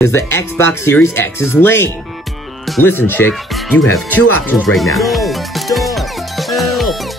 because the Xbox Series X is lame. Listen, chick, you have two options right now. No! Stop! Help!